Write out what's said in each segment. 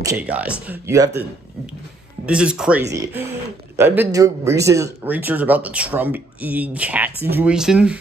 okay, guys, you have to. This is crazy. I've been doing research, research about the Trump eating cat situation.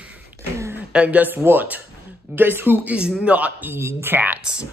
And guess what? Guess who is not eating cats?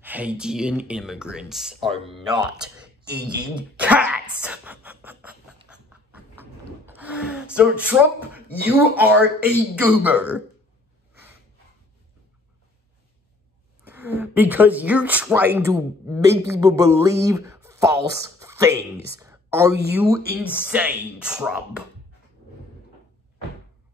Haitian immigrants are not eating cats. so Trump, you are a goober. Because you're trying to make people believe false things. Are you insane, Trump?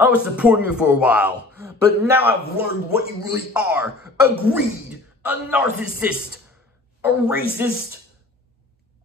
I was supporting you for a while, but now I've learned what you really are. A greed, a narcissist, a racist,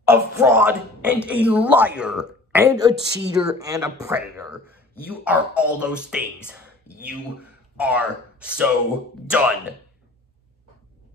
a fraud, and a liar, and a cheater, and a predator. You are all those things. You are so done.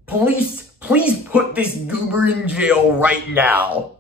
Police, please put this goober in jail right now.